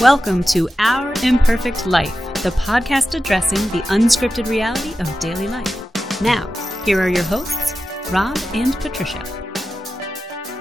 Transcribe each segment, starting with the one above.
Welcome to Our Imperfect Life, the podcast addressing the unscripted reality of daily life. Now, here are your hosts, Rob and Patricia.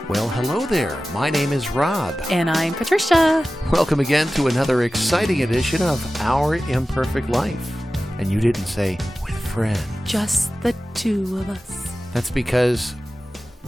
Well, hello there. My name is Rob. And I'm Patricia. Welcome again to another exciting edition of Our Imperfect Life. And you didn't say with friends. Just the two of us. That's because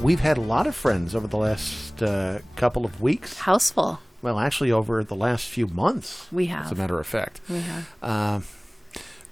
we've had a lot of friends over the last uh, couple of weeks. Houseful. Well, actually, over the last few months. We have. As a matter of fact. We have. Uh,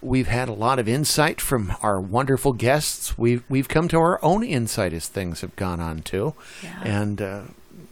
we've had a lot of insight from our wonderful guests. We've we've come to our own insight as things have gone on too, Yeah. and uh,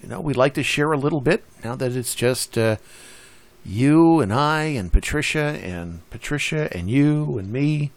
you know we'd like to share a little bit now that it's just uh, you and I and Patricia and Patricia and you and me.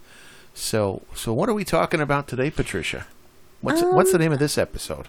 So so what are we talking about today, Patricia? What's what's the name of this episode?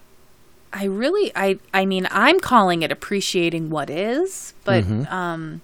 I really I I mean I'm calling it appreciating what is, but Mm-hmm. um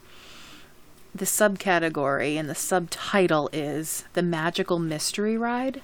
the subcategory and the subtitle is The Magical Mystery Ride.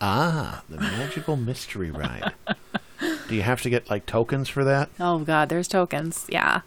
Ah, the magical mystery ride. Do you have to get like tokens for that? Oh god, there's tokens. Yeah.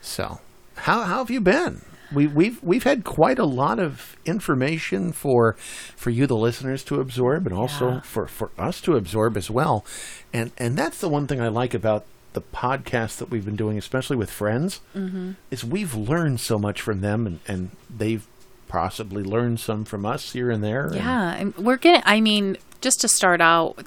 So, how how have you been? We we've we've had quite a lot of information for for you the listeners to absorb and also Yeah. for for us to absorb as well. And and that's the one thing I like about the podcast that we've been doing especially with friends Mm-hmm. is we've learned so much from them and and they've possibly learned some from us here and there. Yeah, and we're getting. I mean, just to start out,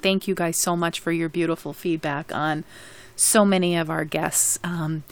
thank you guys so much for your beautiful feedback on so many of our guests. Um,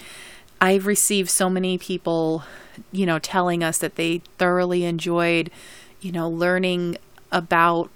I've received so many people, you know, telling us that they thoroughly enjoyed, you know, learning about,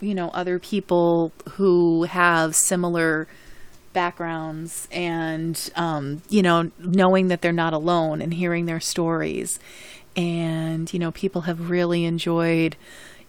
you know, other people who have similar backgrounds and um, you know knowing that they're not alone and hearing their stories. And you know people have really enjoyed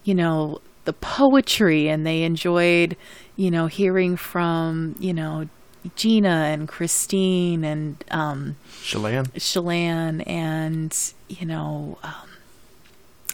you know the poetry and they enjoyed you know hearing from you know Gina and Christine and um Chelan? Shalane and you know um,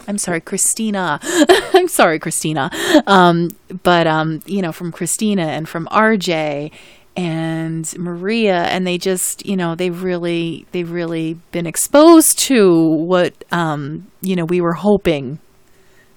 I'm sorry Christina I'm sorry Christina um but um you know from Christina and from RJ and Maria and they just you know they really they've really been exposed to what um you know we were hoping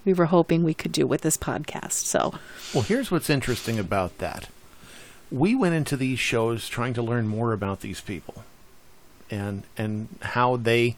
we were hoping we could do with this podcast so Well, here's what's interesting about that. We went into these shows trying to learn more about these people and and how they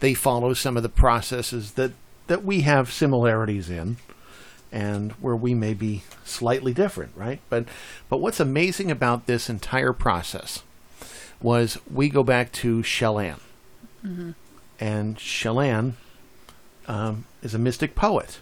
they follow some of the processes that that we have similarities in and where we may be slightly different, right? But but what's amazing about this entire process was we go back to Chelan. And Chelan um, is a mystic poet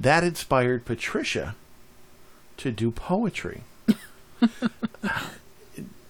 that inspired Patricia to do poetry.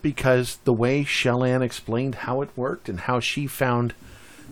because the way Shellan explained how it worked and how she found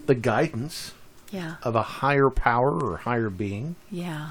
the guidance yeah of a higher power or higher being. yeah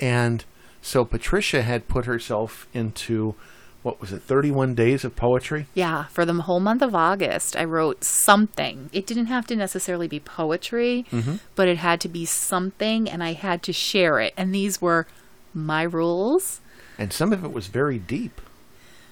And so Patricia had put herself into, what was it, 31 days of poetry? Yeah, for the whole month of August, I wrote something. It didn't have to necessarily be poetry, mm-hmm. but it had to be something, and I had to share it. And these were my rules. And some of it was very deep,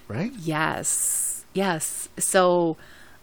right? Yes, yes. So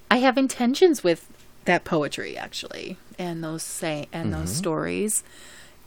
I have intentions with that poetry, actually, and those say and those mm-hmm. stories.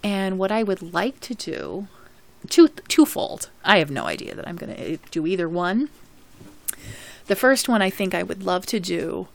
And what I would like to do, two twofold. I have no idea that I'm going to eh, do either one. The first one I think I would love to do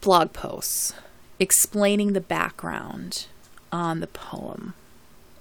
blog posts explaining the background on the poem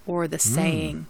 or the mm. saying.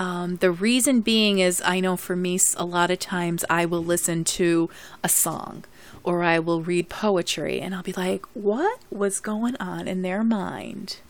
Um, the reason being is I know for me, a lot of times I will listen to a song or I will read poetry and I'll be like, what was going on in their mind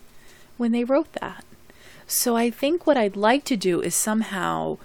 when they wrote that? So I think what I'd like to do is somehow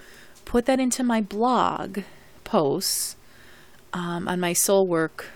put that into my blog posts um, on my soul work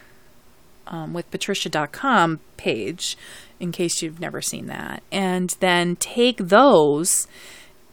um, with patricia.com page in case you've never seen that and then take those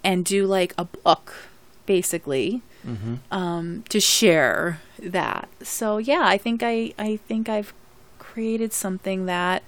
and do like a book basically um, to share that. So yeah i think i i think i've created something that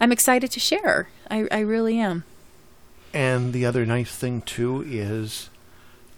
i'm excited to share. I, I really am. And the other nice thing too is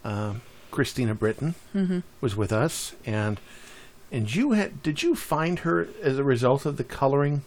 um, Christina Britton was with us, and And you had did you find her as a result of the coloring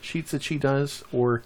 sheets that she does, or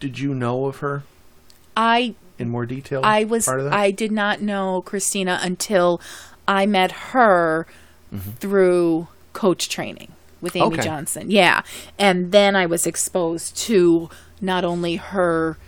did you know of her? I in more detail? I was part of that? I did not know Christina until I met her through coach training with Amy Okay. Johnson. Yeah. And then I was exposed to not only her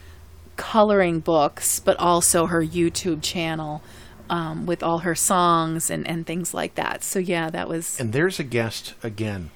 coloring books but also her YouTube channel um, with all her songs and, and things like that. So yeah, that was and there's a guest again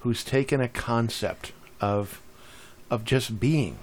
who's taken a concept of of just being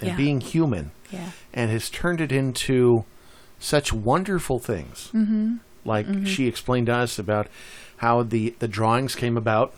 and Yeah. being human yeah. and has turned it into such wonderful things. Mm-hmm. Like she explained to us about how the, the drawings came about,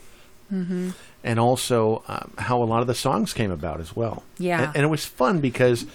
mm-hmm. and also um, how a lot of the songs came about as well. Yeah. and, and it was fun because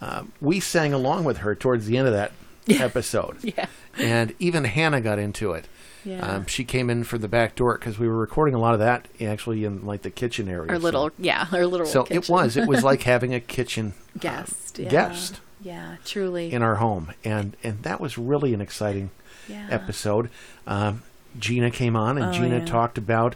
um, we sang along with her towards the end of that episode. Yeah. and even Hannah got into it. Yeah. Um, she came in for the back door because we were recording a lot of that actually in like the kitchen area. Our so- little yeah, our little So, it was. It was like having a kitchen uh, guest. Yeah. guest Yeah, truly. in our home, and and that was really an exciting yeah. episode. Um, Gina came on, and Oh, Gina yeah. talked about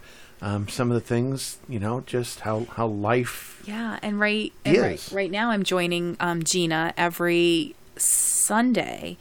um, some of the things, you know, just how how life. Yeah, and right and right, right now I'm joining um, Gina every Sunday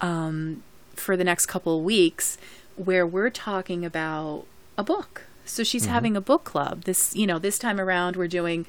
um, for the next couple of weeks, where we're talking about a book. So she's having a book club. This you know this time around we're doing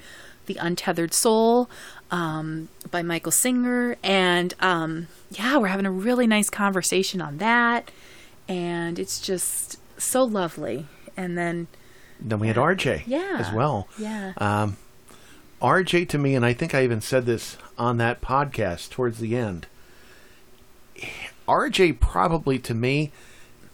the Untethered Soul um, by Michael Singer, and um, yeah, we're having a really nice conversation on that, and it's just so lovely. And then Then we had RJ yeah, as well. Yeah, Um, RJ to me, and I think I even said this on that podcast towards the end. RJ probably to me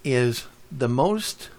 is the most.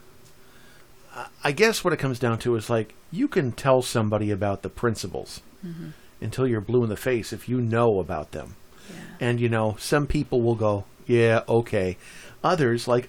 I guess what it comes down to is like you can tell somebody about the principles until you're blue in the face if you know about them. And you know, some people will go, "Yeah, okay." Others, like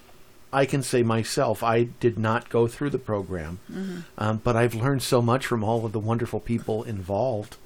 I can say myself, I did not go through the program, um, but I've learned so much from all of the wonderful people involved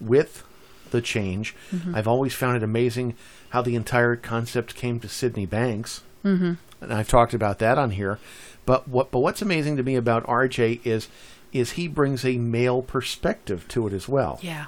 with the change. I've always found it amazing how the entire concept came to Sydney Banks, mm-hmm. And I've talked about that on here. But what but what's amazing to me about RJ is is he brings a male perspective to it as well. yeah,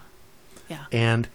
yeah. And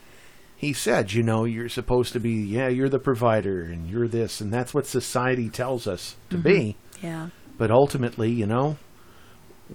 he said, you know, you're supposed to be, yeah, you're the provider and you're this, and that's what society tells us to be. Mm-hmm. Yeah. But ultimately, you know,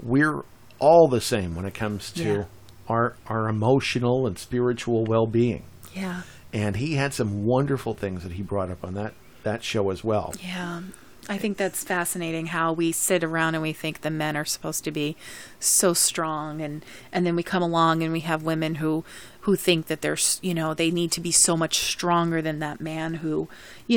we're all the same when it comes to Yeah. our our emotional and spiritual well being. Yeah. And he had some wonderful things that he brought up on that that show as well. Yeah. I think that's fascinating how we sit around and we think the men are supposed to be so strong and and then we come along and we have women who who think that they're you know they need to be so much stronger than that man who you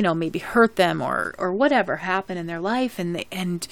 know maybe hurt them or or whatever happened in their life and they, and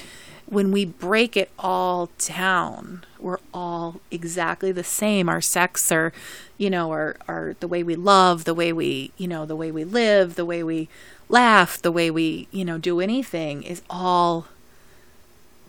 when we break it all down we're all exactly the same our sex or you know our our the way we love the way we you know the way we live the way we laugh the way we you know do anything is all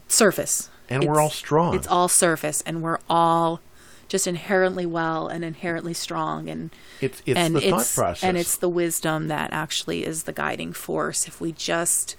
surface And we're all strong. it's all surface and we're all just inherently well and inherently strong and It's it's and the thought it's process. and it's the wisdom that actually is the guiding force if we just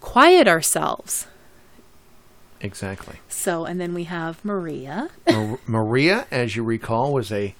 quiet ourselves exactly. so and then we have maria Mar- Maria, as you recall, was a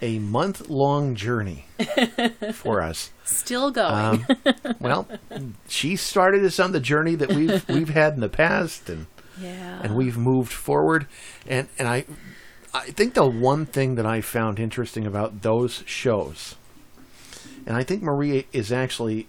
a month long journey for us. still going Um, well, she started us on the journey that we've we've had in the past, and yeah and we've moved forward. And and I I think the one thing that I found interesting about those shows, and I think Maria is actually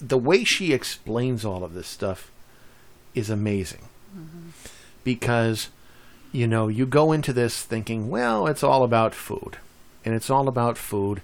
the way she explains all of this stuff is amazing because you know you go into this thinking well it's all about food and it's all about food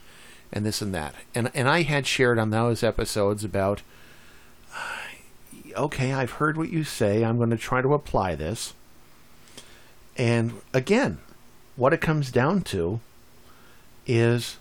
and this and that. And and I had shared on those episodes about okay I've heard what you say I'm going to try to apply this. And again what it comes down to is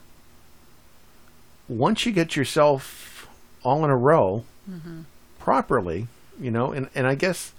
once you get yourself all in a row mm-hmm. properly you know and and I guess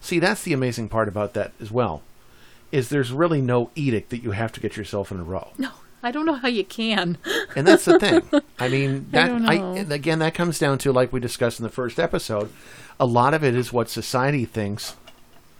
see that's the amazing part about that as well is there's really no edict that you have to get yourself in a row no I don't know how you can. And that's the thing. I mean, that don't I, again that comes down to like we discussed in the first episode. A lot of it is what society thinks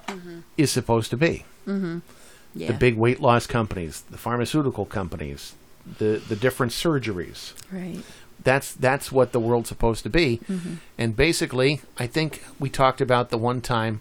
Mm-hmm. is supposed to be. Yeah. The big weight loss companies, the pharmaceutical companies, the the different surgeries. right. That's that's what the world's supposed to be. Mm-hmm. And basically, I think we talked about the one time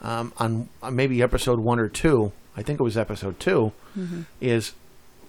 um, on on maybe episode one or two. I think it was episode 2 Mm-hmm. Is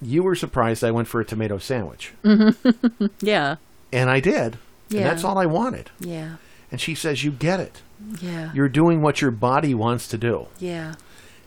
you were surprised I went for a tomato sandwich, Yeah. and I did. Yeah. And that's all I wanted. Yeah. And she says, "You get it. Yeah. You're doing what your body wants to do. yeah.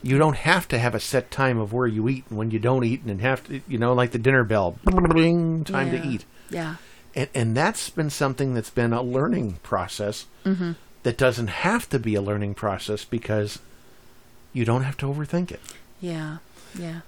You don't have to have a set time of where you eat and when you don't eat, and have to, you know, like the dinner bell, bling, time Yeah. to eat." Yeah. and and that's been something that's been a learning process Mm-hmm. that doesn't have to be a learning process because you don't have to overthink it. Yeah. Yeah.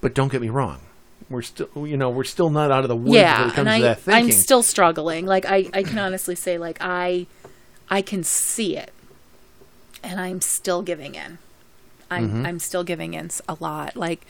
But don't get me wrong, we're still you know we're still not out of the woods when yeah it comes and to I, that thinking. i'm still struggling like I, I can honestly say like i i can see it and i'm still giving in i'm Mm-hmm. i'm still giving in s- a lot like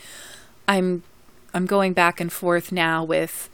i'm i'm going back and forth now with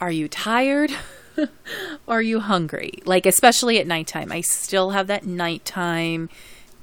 are you tired are you hungry like especially at nighttime i still have that nighttime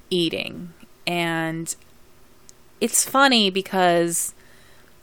eating and it's funny because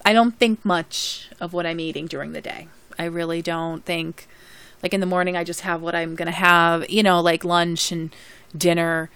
I don't think much of what I'm eating during the day. I really don't think like in the morning I just have what I'm going to have, you know, like lunch and dinner.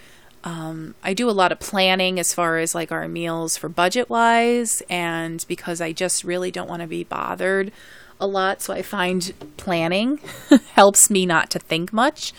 Um, I do a lot of planning as far as like our meals for budget wise and because I just really don't want to be bothered a lot, so I find planning helps me not to think much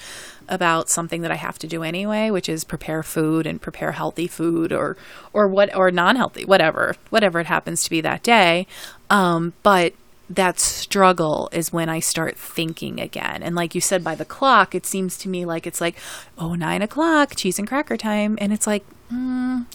about something that I have to do anyway, which is prepare food and prepare healthy food or or what or non-healthy, whatever, whatever it happens to be that day. Um, but that struggle is when I start thinking again. And like you said, by the clock, it seems to me like it's like, oh, nine o'clock, cheese and cracker time. And it's like, mm,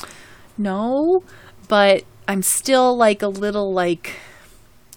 no, but I'm still like a little like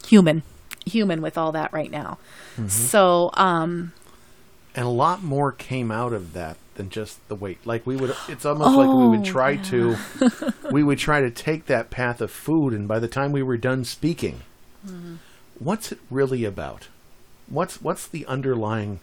human, human with all that right now. So, um, and a lot more came out of that than just the weight. Like we would, it's almost like we would Oh, try to, we would try to take that path of food, and by the time we were done speaking, Mm-hmm. what's it really about? What's what's the underlying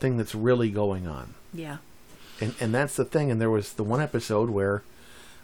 thing that's really going on? yeah, and and that's the thing. And there was the one episode where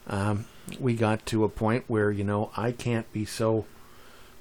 um, we got to a point where you know I can't be so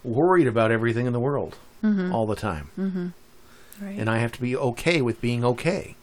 worried about everything in the world all the time, right. and I have to be okay with being okay.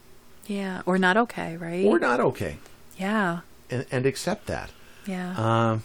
Yeah, or not okay, right? or not okay, Yeah, and, and accept that. yeah, Um,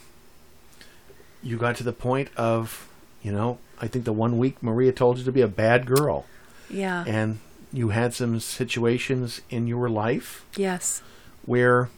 you got to the point of you know I think the one week Maria told you to be a bad girl, yeah, and you had some situations in your life yes, where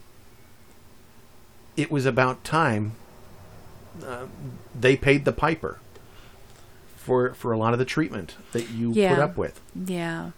it was about time uh, they paid the piper for for a lot of the treatment that you put up with. yeah.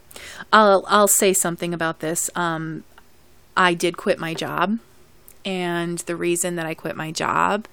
I'll I'll say something about this. Um, I did quit my job, and the reason that I quit my job,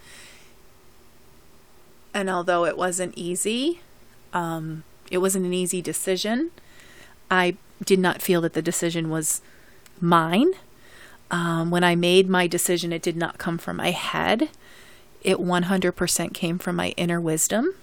and although it wasn't easy, um, it wasn't an easy decision. I did not feel that the decision was mine. Um, when I made my decision, it did not come from my head. It 100% came from my inner wisdom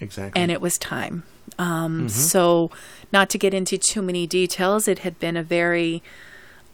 Exactly. and it was time. Um, So, not to get into too many details, it had been a very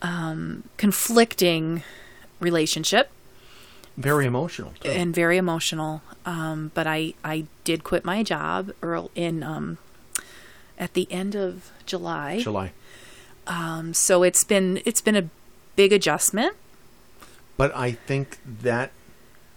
um, conflicting relationship Very emotional. too. and very emotional. Um, but I, I did quit my job early in um, at the end of July. July. Um, so it's been it's been a big adjustment. But I think that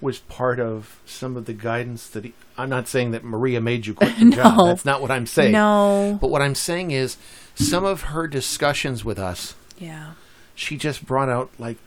was part of some of the guidance that he, I'm not saying that Maria made you quit the job. No. That's not what I'm saying. No, But what I'm saying is some of her discussions with us, yeah. she just brought out like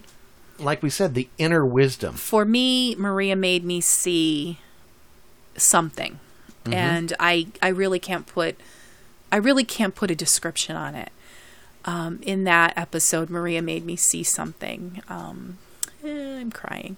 like we said the inner wisdom. for me, Maria made me see something, and I I really can't put I really can't put a description on it. Um, in that episode, Maria made me see something. Um, eh, I'm crying.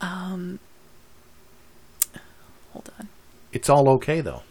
Um, hold on. It's all okay though.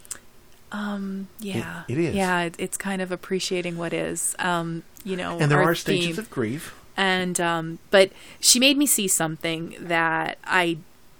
Um, yeah, it is. Yeah, it, it's kind of appreciating what is. Um, you know, And there are stages theme of grief. and um, but she made me see something that I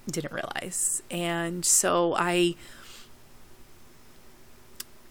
didn't realize, and so I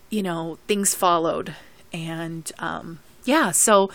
you know, things followed. And um, yeah, so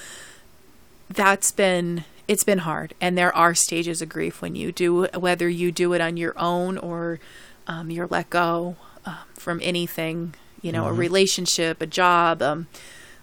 that's been it's been hard and there are stages of grief when you do whether you do it on your own or um, you're let go um, from anything you know a relationship a job um,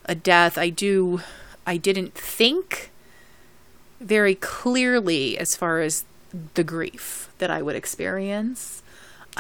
a death i do i didn't think very clearly as far as the grief that i would experience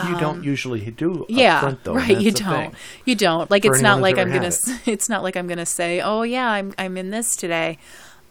You don't usually do. Um, yeah upfront, though. right you don't thing. you don't like For it's not like i'm gonna s- it's not like i'm gonna say oh yeah i'm i'm in this today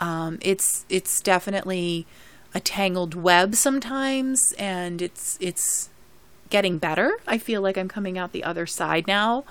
um it's it's definitely a tangled web sometimes and it's it's getting better i feel like i'm coming out the other side now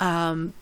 um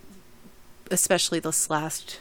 especially this last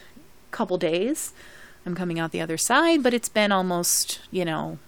couple days i'm coming out the other side but it's been almost you know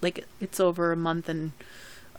like it's over a month and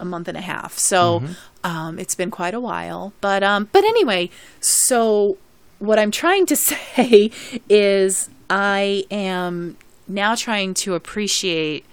a month and a half. So um, it's been quite a while. But um, but anyway, so what I'm trying to say is I am now trying to appreciate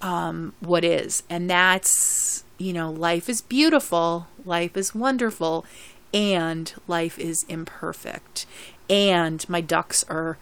um, what is, and that's you know life is beautiful, life is wonderful, and life is imperfect, and my ducks are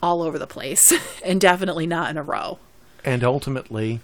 all over the place, and definitely not in a row. And ultimately,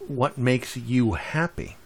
what makes you happy?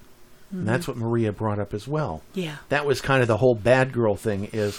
And that's what Maria brought up as well. Yeah. That was kind of the whole bad girl thing is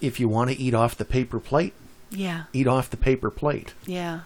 if you want to eat off the paper plate, Yeah. eat off the paper plate. Yeah.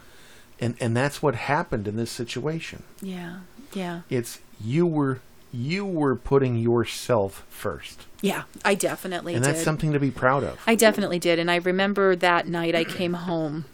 And and that's what happened in this situation. Yeah. Yeah. It's you were you were putting yourself first. Yeah. I definitely And did. that's something to be proud of. I definitely did, and I remember that night I came home.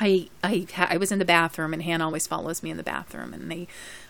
I I I was in the bathroom, and Hannah always follows me in the bathroom, and they,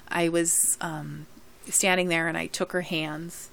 I was um, standing there, and I took her hands,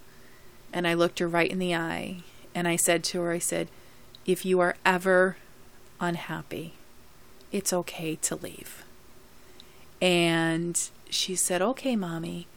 and I looked her right in the eye, and I said to her, I said, "If you are ever unhappy, it's okay to leave." And she said, "Okay, mommy."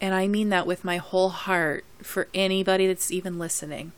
And I mean that with my whole heart for anybody that's even listening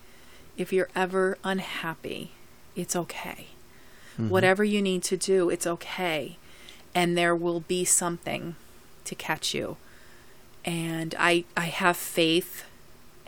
if you're ever unhappy, it's okay. Mm-hmm. Whatever you need to do, it's okay. And there will be something to catch you. And I I have faith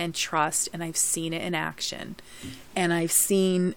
and trust and I've seen it in action. And I've seen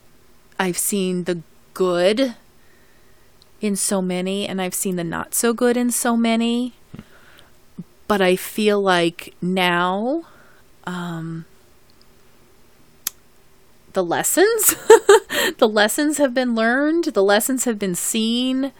I've seen the good in so many and I've seen the not so good in so many. But I feel like now um the lessons the lessons have been learned the lessons have been seen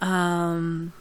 um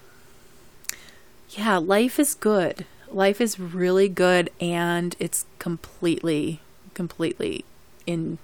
yeah life is good life is really good and it's completely completely in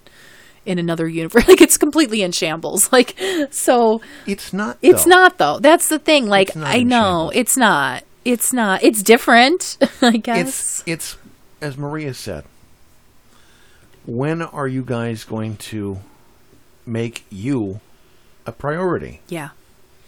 in another universe. Like it's completely in shambles. Like so It's not it's not though. That's the thing. Like i know. shambles. it's not. It's not. It's different i guess. It's it's as Maria said. When are you guys going to make you a priority? yeah.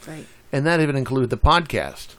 Right. And that even include the podcast.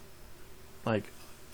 Like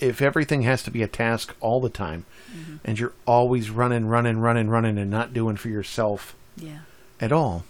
if everything has to be a task all the time Mm-hmm. and you're always running, running, running, running and not doing for yourself yeah at all,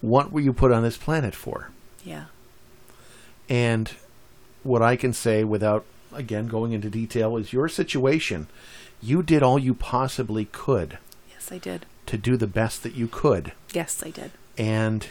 what were you put on this planet for? yeah And what I can say without, again, going into detail is your situation. You did all you possibly could yes i did to do the best that you could. yes i did And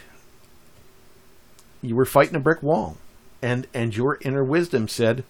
you were fighting a brick wall. And, and your inner wisdom said,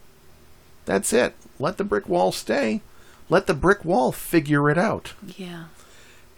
that's it. Let the brick wall stay. Let the brick wall figure it out. yeah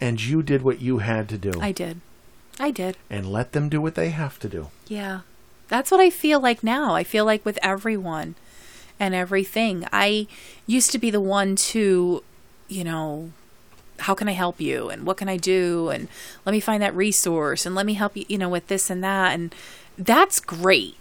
And you did what you had to do. i did i did and let them do what they have to do. Yeah. That's what I feel like now. I feel like with everyone and everything. I used to be the one to, you know, how can I help you and what can I do and let me find that resource and let me help you, you know, with this and that and that's great.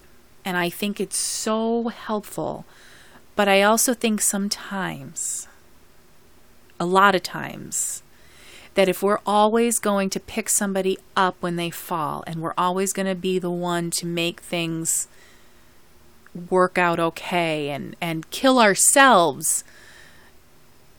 And I think it's so helpful. But I also think sometimes a lot of times that if we're always going to pick somebody up when they fall and we're always going to be the one to make things work out okay and and kill ourselves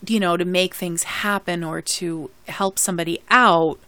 you know to make things happen or to help somebody out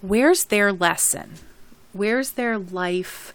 where's their lesson? Where's their life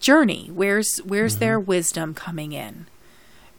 journey where's where's mm-hmm. their wisdom coming in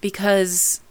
because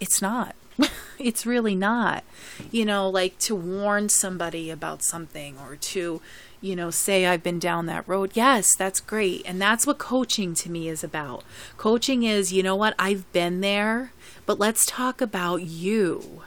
it's not it's really not. You know, like to warn somebody about something or to, you know, say I've been down that road. Yes, that's great. And that's what coaching to me is about. Coaching is, you know what, I've been there, but let's talk about you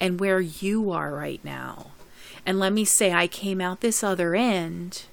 and where you are right now. And let me say, I came out this other end,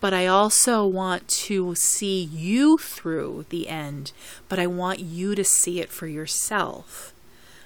but I also want to see you through the end, but I want you to see it for yourself.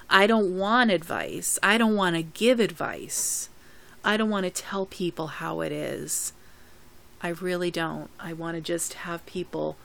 I don't want advice. I don't want to give advice. I don't want to tell people how it is. I really don't. I want to just have people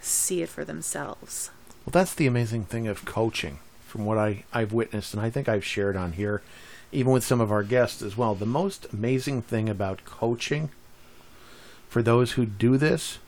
see it for themselves. Well, that's the amazing thing of coaching, from what I, I've witnessed, and I think I've shared on here, even with some of our guests as well. The most amazing thing about coaching for those who do this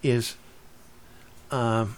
is um,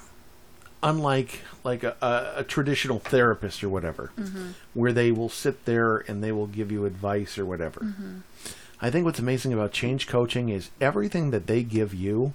unlike like a, a, a traditional therapist or whatever, mm-hmm. where they will sit there and they will give you advice or whatever. Mm-hmm. I think what's amazing about change coaching is everything that they give you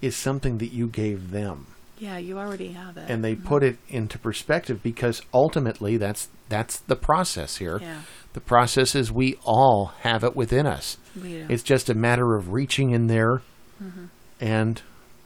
is something that you gave them Yeah, you already have it. and they mm-hmm. put it into perspective because ultimately that's that's the process here. Yeah. The process is we all have it within us. It's just a matter of reaching in there Mm-hmm. and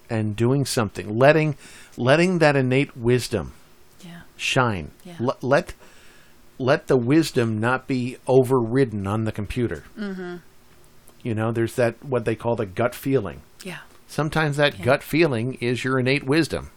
and doing something, letting letting that innate wisdom yeah. shine. Yeah. Let, let let the wisdom not be overridden on the computer. Mm-hmm. You know, there's that what they call the gut feeling. Yeah. Sometimes that gut feeling is your innate wisdom.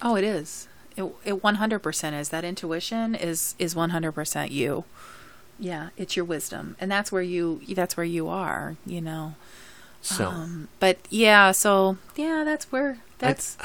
Oh, it is. It it one hundred percent is that intuition is is one hundred percent you. Yeah, it's your wisdom, and that's where you that's where you are. You know. So Um, but yeah, so yeah, that's where that's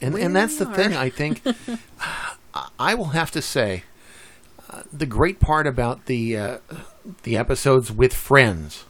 and where and that's the we thing. I think I will have to say uh, the great part about the uh, the episodes with friends,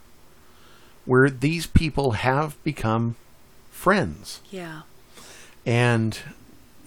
where these people have become friends, yeah, and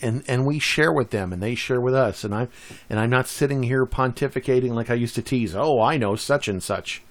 and and we share with them, and they share with us, and I'm and I'm not sitting here pontificating like I used to tease. Oh, I know such and such.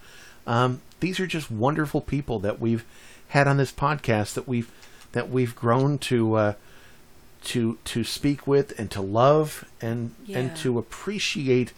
Um, these are just wonderful people that we've had on this podcast that we've that we've grown to uh, to to speak with and to love and Yeah. and to appreciate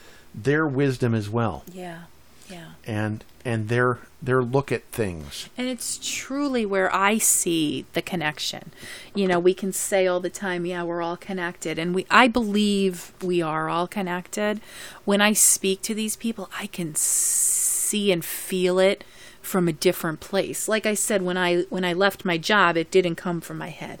their wisdom as well yeah, yeah. and and their their look at things. And it's truly where I see the connection. You know, we can say all the time, yeah, we're all connected. And we I believe we are all connected. When I speak to these people, I can see and feel it from a different place. Like I said when I when I left my job, it didn't come from my head.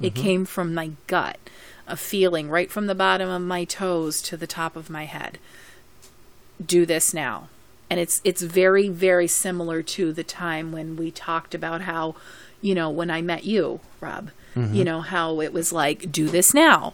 It mm-hmm. came from my gut. A feeling right from the bottom of my toes to the top of my head do this now and it's it's very very similar to the time when we talked about how you know when i met you rob you know how it was like do this now.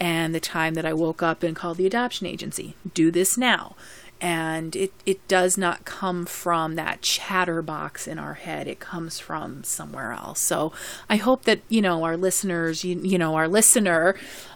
And the time that i woke up and called the adoption agency do this now. And it it does not come from that chatterbox in our head. It comes from somewhere else. So i hope that you know our listeners you, you know our listener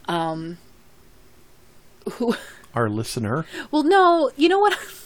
um who Our listener, well no you know what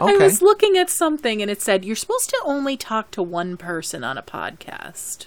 I okay, was looking at something and it said you're supposed to only talk to one person on a podcast.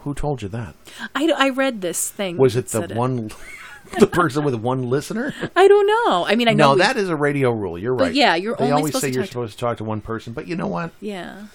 who told you that? I, I read this thing. Was it the one, the person with one listener? I don't know. I mean, I know. No, we- that is a radio rule. You're right. yeah, you're they only always say you're to- supposed to talk to one person, but you know what? Yeah,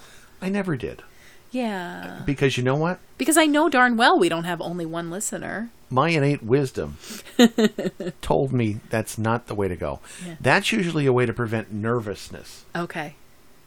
I never did yeah. because you know what? Because I know darn well we don't have only one listener. My innate wisdom told me that's not the way to go. Yeah. That's usually a way to prevent nervousness, Okay.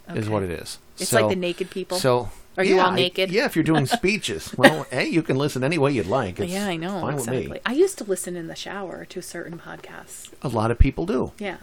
is what it is. It's So- like the naked people. So Are you yeah, all I- naked? yeah, if you're doing speeches, well, hey, you can listen any way you'd like. It's yeah, I know exactly. I used to listen in the shower to certain podcasts. A lot of people do. Yeah,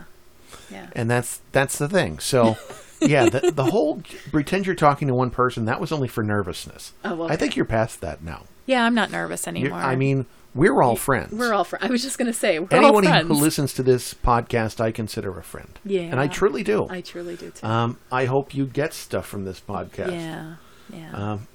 yeah. and that's that's the thing. So, yeah, the the whole pretend you're talking to one person that was only for nervousness. Oh, I okay. think you're past that now. yeah, I'm not nervous You're- anymore. I mean, we're all friends. we're all friends. I was just gonna say we're all Anyone who listens to this podcast, I consider a friend. Yeah. and I truly do. I truly do too. um, I hope you get stuff from this podcast. yeah, yeah. Um,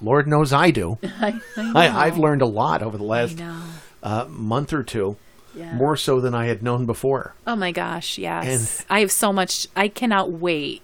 Lord knows I do. I, I know. I, I've learned a lot over the last uh, month or two, Yeah. more so than I had known before. Oh my gosh, yes. And- I have so much I cannot wait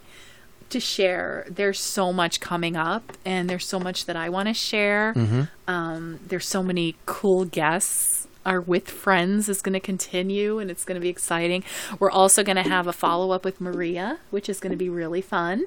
to share. There's so much coming up and there's so much that I want to share. Mm-hmm. Um, there's so many cool guests our with friends is going to continue and it's going to be exciting. We're also going to have a follow up with Maria, which is going to be really fun.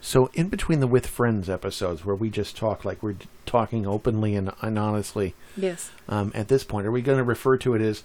So, in between the with friends episodes where we just talk like we're talking openly and, and honestly, Yes. um, at this point, are we going to refer to it as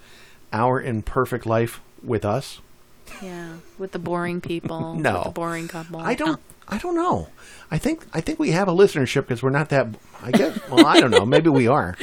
our imperfect life with us? Yeah, with the boring people. No. with the boring couple. I don't. I don't know. I think I think we have a listenership because we're not that. I guess. Well, I don't know. Maybe we are.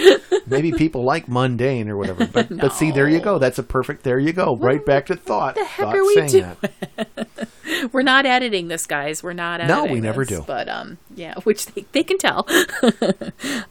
Maybe people like mundane or whatever. But but see, there you go. That's a perfect. There you go. Right back to thought. the heck thought are we saying doing? that. We're not editing this, guys. We're not editing. No, we never this, do. But um, yeah, which they, they can tell.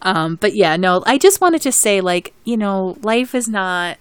um, but yeah, no, I just wanted to say, like, you know, life is not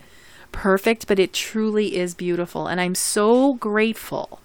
perfect, but it truly is beautiful, and I'm so grateful.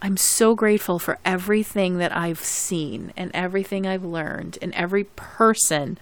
I'm so grateful for everything that I've seen and everything I've learned and every person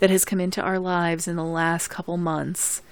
that has come into our lives in the last couple months.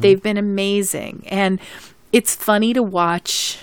They've been amazing. And it's funny to watch.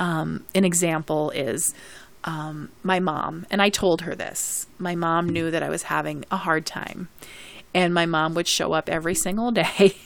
Um, an example is um, my mom, and I told her this. My mom knew that I was having a hard time, and my mom would show up every single day,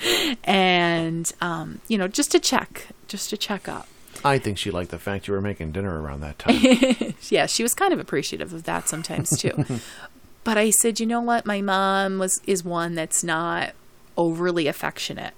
and um, you know, just to check, just to check up. I think she liked the fact you were making dinner around that time. yeah, she was kind of appreciative of that sometimes too. but I said, you know what, my mom was is one that's not overly affectionate,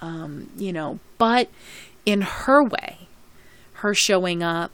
um, you know, but in her way, her showing up,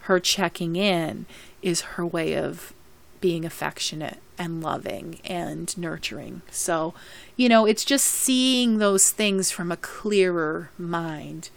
her checking in is her way of being affectionate and loving and nurturing. So, you know, it's just seeing those things from a clearer mind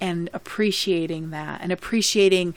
and appreciating that and appreciating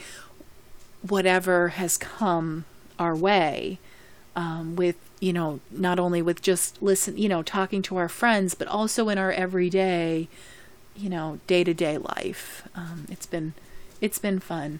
whatever has come our way um, with you know not only with just listen you know talking to our friends but also in our everyday you know day-to-day life um, it's been it's been fun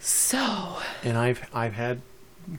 so and I've I've had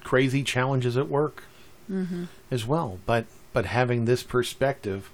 crazy challenges at work as well. But but having this perspective,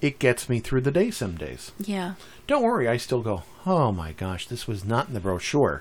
it gets me through the day some days. yeah Don't worry, I still go. Oh my gosh, this was not in the brochure.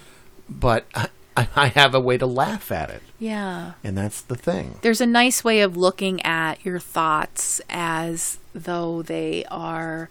but I, I have a way to laugh at it, yeah and that's the thing. there's a nice way of looking at your thoughts as though they are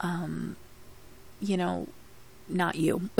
um you know not you.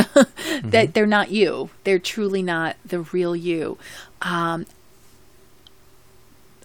That they're not you. They're truly not the real you. Um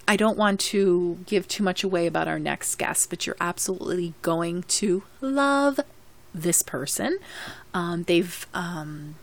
I don't want to give too much away about our next guest, but you're absolutely going to love this person. Um, they've um,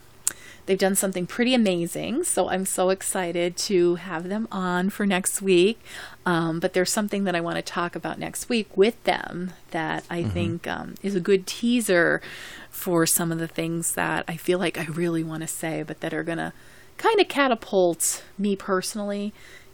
they've done something pretty amazing, so I'm so excited to have them on for next week. Um, but there's something that I want to talk about next week with them that I think um, is a good teaser for some of the things that I feel like I really want to say, but that are gonna kind of catapult me personally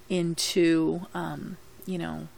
into um, you know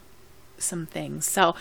some things. So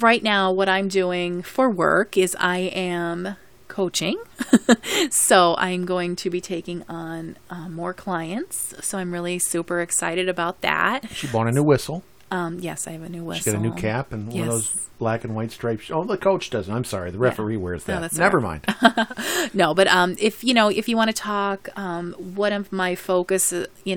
right now what I'm doing for work is I am coaching. so I'm going to be taking on uh, more clients. So I'm really super excited about that. She bought a new whistle. Um, yes, I have a new whistle. She got a new cap and one of those black and white stripes. Oh, the coach doesn't. I'm sorry, the referee wears No, that. that's Never all mind. no but um if you know if you want to talk um what of my focus uh, you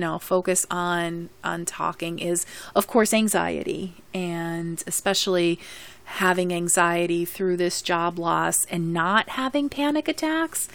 know focus on on talking is of course anxiety and especially having anxiety through this job loss and not having panic attacks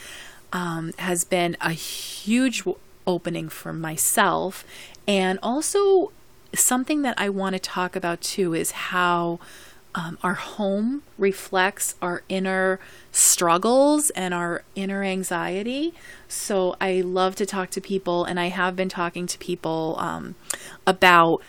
um, has been a huge opening for myself and also something that i want to talk about too is how um, our home reflects our inner struggles and our inner anxiety. So I love to talk to people, and I have been talking to people um, about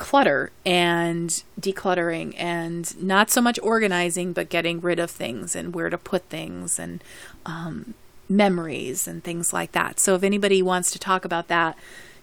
clutter and decluttering and not so much organizing, but getting rid of things and where to put things and um, memories and things like that. So if anybody wants to talk about that,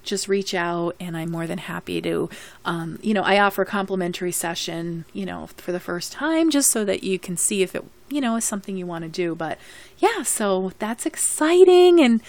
just reach out and I'm more than happy to, um, you know, I offer a complimentary session, you know, for the first time just so that you can see if it, you know, is something you want to do. But yeah, so that's exciting. And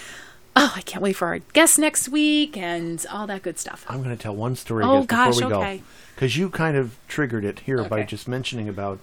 oh, I can't wait for our guest next week and all that good stuff. I'm going to tell one story Oh, guess, before gosh, we go. Because you kind of triggered it here by just mentioning about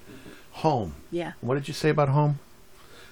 home. Yeah. What did you say about home?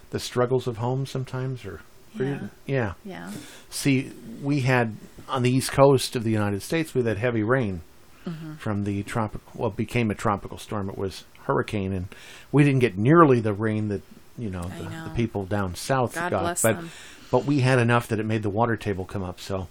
The struggles of home sometimes? or, Yeah. yeah. Yeah. See, we had on the east coast of the United States, we had heavy rain mm-hmm. from the tropical, well, it became a tropical storm. It was hurricane, and we didn't get nearly the rain that you know the, know. the people down south God got, bless but them. But we had enough that it made the water table come up. So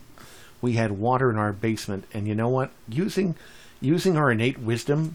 we had water in our basement, and you know what? Using using our innate wisdom,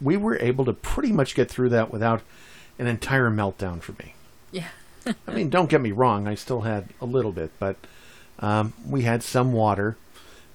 we were able to pretty much get through that without an entire meltdown for me. Yeah. I mean, don't get me wrong. I still had a little bit, but um, we had some water,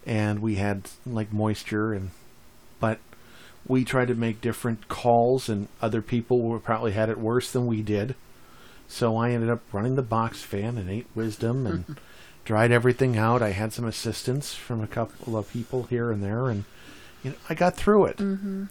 and we had like moisture, and but we tried to make different calls, and other people were, probably had it worse than we did. So I ended up running the box fan and ate wisdom and dried everything out. I had some assistance from a couple of people here and there, and you know, I got through it. Mm-hmm.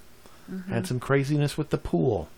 Had some craziness with the pool,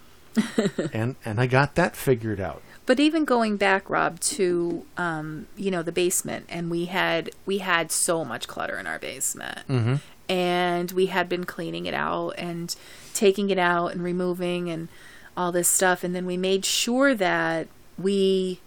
and and I got that figured out. But even going back, Rob, to um, you know the basement, and we had we had so much clutter in our basement, Mm-hmm. and we had been cleaning it out and taking it out and removing and all this stuff, and then we made sure that we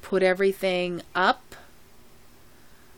put everything up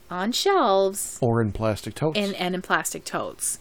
on shelves Or in plastic totes. and and in plastic totes,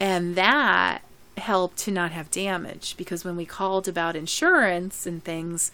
and that helped to not have damage because when we called about insurance and things,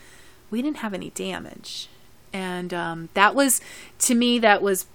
we didn't have any damage, and um, that was to me that was.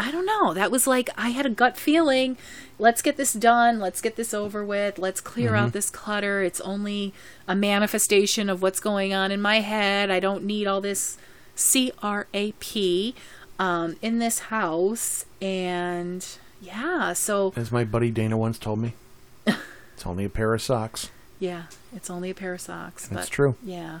I don't know. That was like I had a gut feeling. Let's get this done. Let's get this over with. Let's clear out this clutter. It's only a manifestation of what's going on in my head. I don't need all this C R A P um, in this house. And yeah, so As my buddy Dana once told me, it's only a pair of socks. yeah, it's only a pair of socks. That's true. Yeah,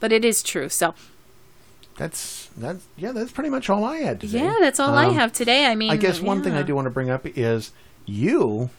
but it is true. So That's that's yeah. That's pretty much all I had today. yeah, that's all I Um, have today. I mean, I guess one thing I do want to bring up is you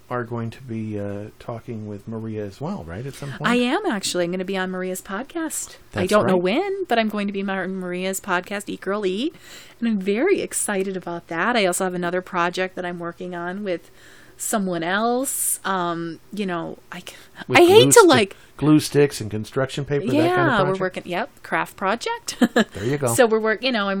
are going to be uh, talking with Maria as well, right? At some point. I am actually. I'm going to be on Maria's podcast. I don't know when, but I'm going to be on Maria's podcast, Eat Girl Eat, and I'm very excited about that. I also have another project that I'm working on with someone else. Um, you know, I With I hate to sti- like. glue sticks and construction paper. Yeah, that kind of we're working. Yep, craft project. There you go. So we're work. You know, I'm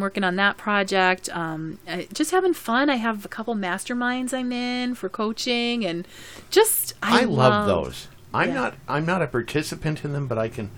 working on that project. Um, I- just having fun. I have a couple masterminds I'm in for coaching, and just I, I love those. I'm yeah. not I'm not a participant in them, but I can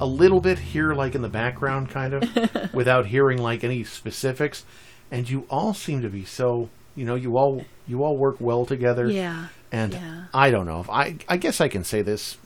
a little bit hear like in the background kind of without hearing like any specifics. And you all seem to be so you know, you all you all work well together. Yeah. And yeah. I don't know if I I guess I can say this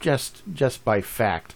just just by fact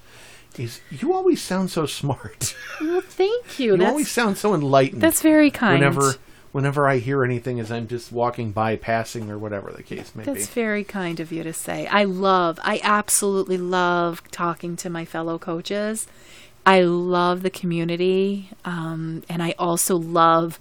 is you always sound so smart. Well, thank you. you that's always sound so enlightened. that's very kind. whenever whenever I hear anything as I'm just walking by, passing, or whatever the case may That's be. very kind of you to say. I love, I absolutely love talking to my fellow coaches. I love the community. Um, and I also love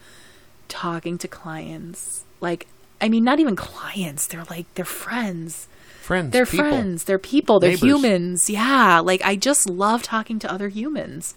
talking to clients. Like, I mean, not even clients, they're like, they're friends. Friends, They're people. friends. They're people. They're Neighbors. humans. Yeah. Like, I just love talking to other humans.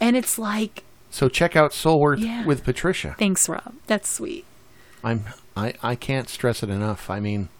And it's like, So check out Soul Work Yeah. with Patricia. thanks, Rob. That's sweet. I'm I, I can't stress it enough. I mean,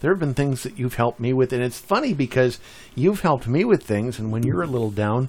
there have been things that you've helped me with, and it's funny because you've helped me with things, and when you're a little down,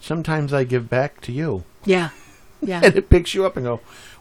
sometimes I give back to you, Yeah. Yeah. and it picks you up and go,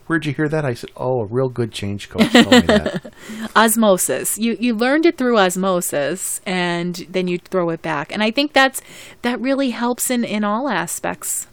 "Where'd you hear that?" I said, "Oh, a real good change coach told me that." osmosis you you learned it through osmosis and then you throw it back and i think that's that really helps in in all aspects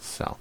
So,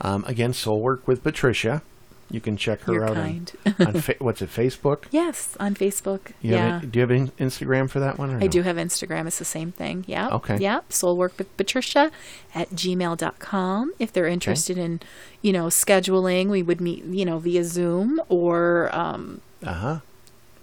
um, again, Soul Work with Patricia. You can check her You're out kind. on, on fa- what's it, Facebook. yes on facebook You yeah have do you have Instagram for that one? Or I no? do have Instagram. It's the same thing. Yeah. Okay. Yeah. Soul work with Patricia at gmail.com. If they're interested in, you know, scheduling, we would meet, you know, via Zoom or um, Uh huh.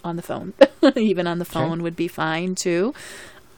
on the phone. Even on the phone would be fine too.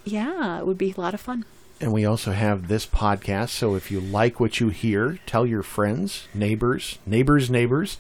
Yeah. It would be a lot of fun. And we also have this podcast. So if you like what you hear, tell your friends, neighbors, neighbors, neighbors.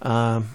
Um,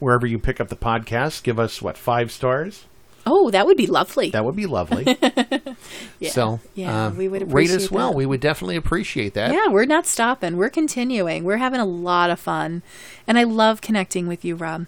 wherever you pick up the podcast, give us what five stars. Oh, that would be lovely. That would be lovely. yeah. So yeah, um, we would rate us well. that. We would definitely appreciate that. Yeah, we're not stopping. We're continuing. We're having a lot of fun. And I love connecting with you, Rob.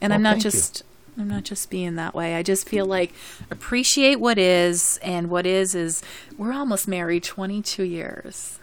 And Well, I'm not just I'm not just being that way. I just feel like appreciate what is and what is is we're almost married 22 years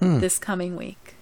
Hmm. this coming week.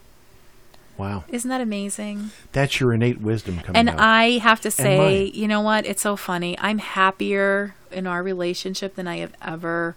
Wow. Isn't that amazing? That's your innate wisdom coming And out. I have to say, you know what? It's so funny. I'm happier in our relationship than I have ever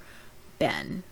been.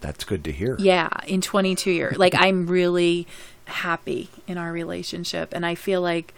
That's good to hear. Yeah, in 22 years. Like I'm really happy in our relationship and I feel like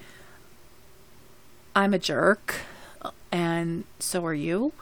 I'm a jerk and so are you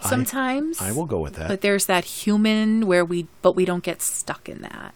I- sometimes. I will go with that. But there's that human where we but we don't get stuck in that.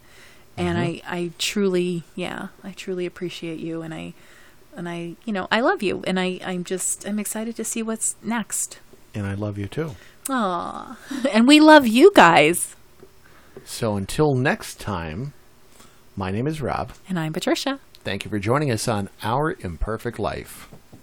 And Mm-hmm. I I truly, yeah, I truly appreciate you and I and I, you know, I love you and I I'm just I'm excited to see what's next. and I love you too. Aw. And we love you guys. So until next time, my name is Rob. And I'm Patricia. Thank you for joining us on Our Imperfect Life.